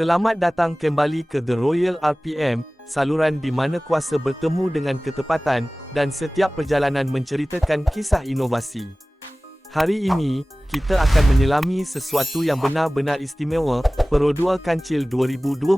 Selamat datang kembali ke The Royal RPM, saluran di mana kuasa bertemu dengan ketepatan dan setiap perjalanan menceritakan kisah inovasi. Hari ini, kita akan menyelami sesuatu yang benar-benar istimewa, 2 Kancil 2025.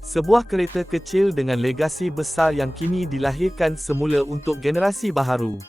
Sebuah kereta kecil dengan legasi besar yang kini dilahirkan semula untuk generasi baharu.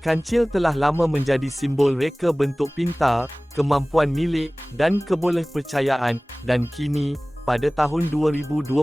Kancil telah lama menjadi simbol reka bentuk pintar, kemampuan milik, dan kebolehpercayaan, dan kini, pada tahun 2025,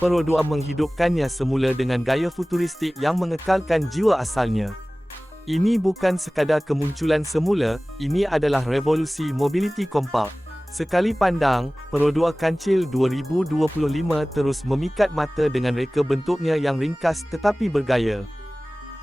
Pro 2 menghidupkannya semula dengan gaya futuristik yang mengekalkan jiwa asalnya. Ini bukan sekadar kemunculan semula, ini adalah revolusi mobiliti kompak. Sekali pandang, 2 Kancil 2025 terus memikat mata dengan reka bentuknya yang ringkas tetapi bergaya.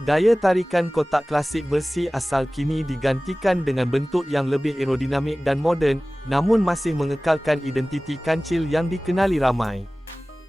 Daya tarikan kotak klasik versi asal kini digantikan dengan bentuk yang lebih aerodinamik dan moden, namun masih mengekalkan identiti kancil yang dikenali ramai.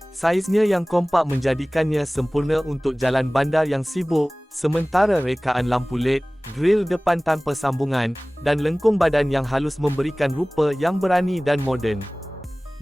Saiznya yang kompak menjadikannya sempurna untuk jalan bandar yang sibuk, sementara rekaan lampu LED, grill depan tanpa sambungan, dan lengkung badan yang halus memberikan rupa yang berani dan moden.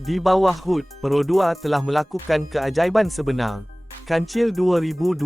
Di bawah hood, 2 telah melakukan keajaiban sebenar. Kancil 2025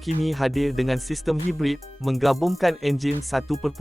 kini hadir dengan sistem hibrid, menggabungkan enjin 1.0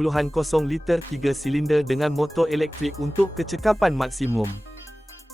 liter 3 silinder dengan motor elektrik untuk kecekapan maksimum.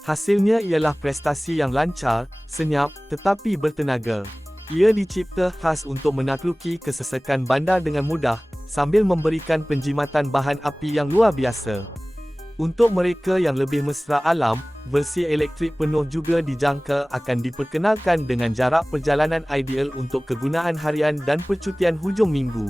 Hasilnya ialah prestasi yang lancar, senyap, tetapi bertenaga. Ia dicipta khas untuk menakluki kesesakan bandar dengan mudah, sambil memberikan penjimatan bahan api yang luar biasa. Untuk mereka yang lebih mesra alam, versi elektrik penuh juga dijangka akan diperkenalkan dengan jarak perjalanan ideal untuk kegunaan harian dan percutian hujung minggu.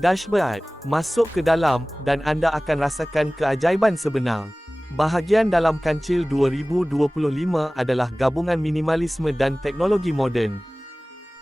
Dashboard, masuk ke dalam, dan anda akan rasakan keajaiban sebenar. Bahagian dalam kancil 2025 adalah gabungan minimalisme dan teknologi moden.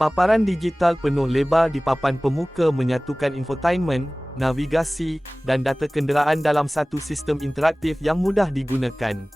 Paparan digital penuh lebar di papan pemuka menyatukan infotainment, navigasi, dan data kenderaan dalam satu sistem interaktif yang mudah digunakan.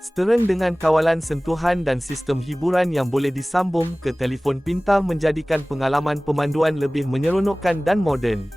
Steren dengan kawalan sentuhan dan sistem hiburan yang boleh disambung ke telefon pintar menjadikan pengalaman pemanduan lebih menyeronokkan dan moden.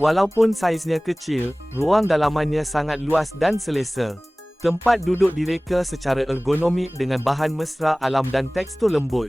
Walaupun saiznya kecil, ruang dalamannya sangat luas dan selesa. Tempat duduk direka secara ergonomik dengan bahan mesra alam dan tekstur lembut.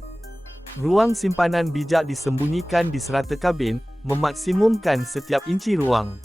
Ruang simpanan bijak disembunyikan di serata kabin, memaksimumkan setiap inci ruang.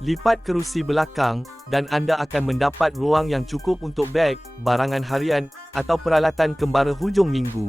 Lipat kerusi belakang, dan anda akan mendapat ruang yang cukup untuk beg, barangan harian, atau peralatan kembara hujung minggu.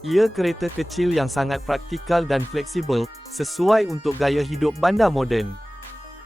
Ia kereta kecil yang sangat praktikal dan fleksibel, sesuai untuk gaya hidup bandar moden.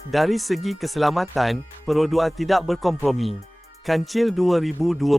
Dari segi keselamatan, 2 tidak berkompromi. Kancil 2025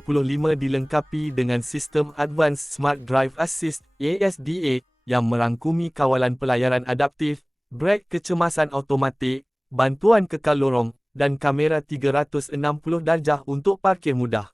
dilengkapi dengan sistem Advanced Smart Drive Assist ASDA yang merangkumi kawalan pelayaran adaptif, brek kecemasan automatik, bantuan kekal lorong, dan kamera 360 darjah untuk parkir mudah.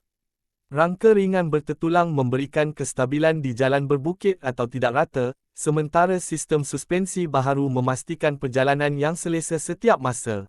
Rangka ringan bertetulang memberikan kestabilan di jalan berbukit atau tidak rata, sementara sistem suspensi baharu memastikan perjalanan yang selesa setiap masa.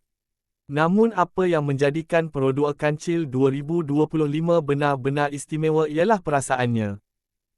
Namun apa yang menjadikan 2 Kancil 2025 benar-benar istimewa ialah perasaannya.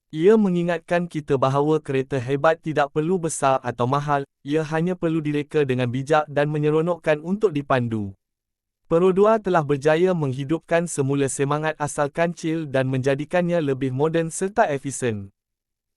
Ia mengingatkan kita bahawa kereta hebat tidak perlu besar atau mahal, ia hanya perlu direka dengan bijak dan menyeronokkan untuk dipandu. 2 telah berjaya menghidupkan semula semangat asal kancil dan menjadikannya lebih moden serta efisien.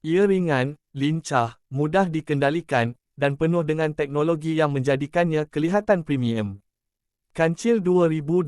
Ia ringan, lincah, mudah dikendalikan, dan penuh dengan teknologi yang menjadikannya kelihatan premium. Kancil 2025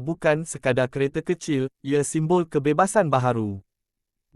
bukan sekadar kereta kecil, ia simbol kebebasan baharu.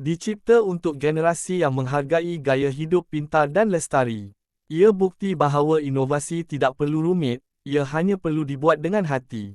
Dicipta untuk generasi yang menghargai gaya hidup pintar dan lestari. Ia bukti bahawa inovasi tidak perlu rumit, ia hanya perlu dibuat dengan hati.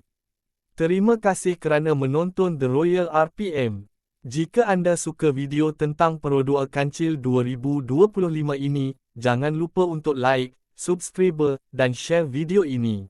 Terima kasih kerana menonton The Royal RPM. Jika anda suka video tentang Perodua Kancil 2025 ini, jangan lupa untuk like, subscribe dan share video ini.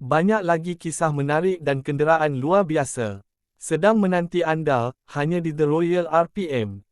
Banyak lagi kisah menarik dan kenderaan luar biasa sedang menanti anda hanya di The Royal RPM.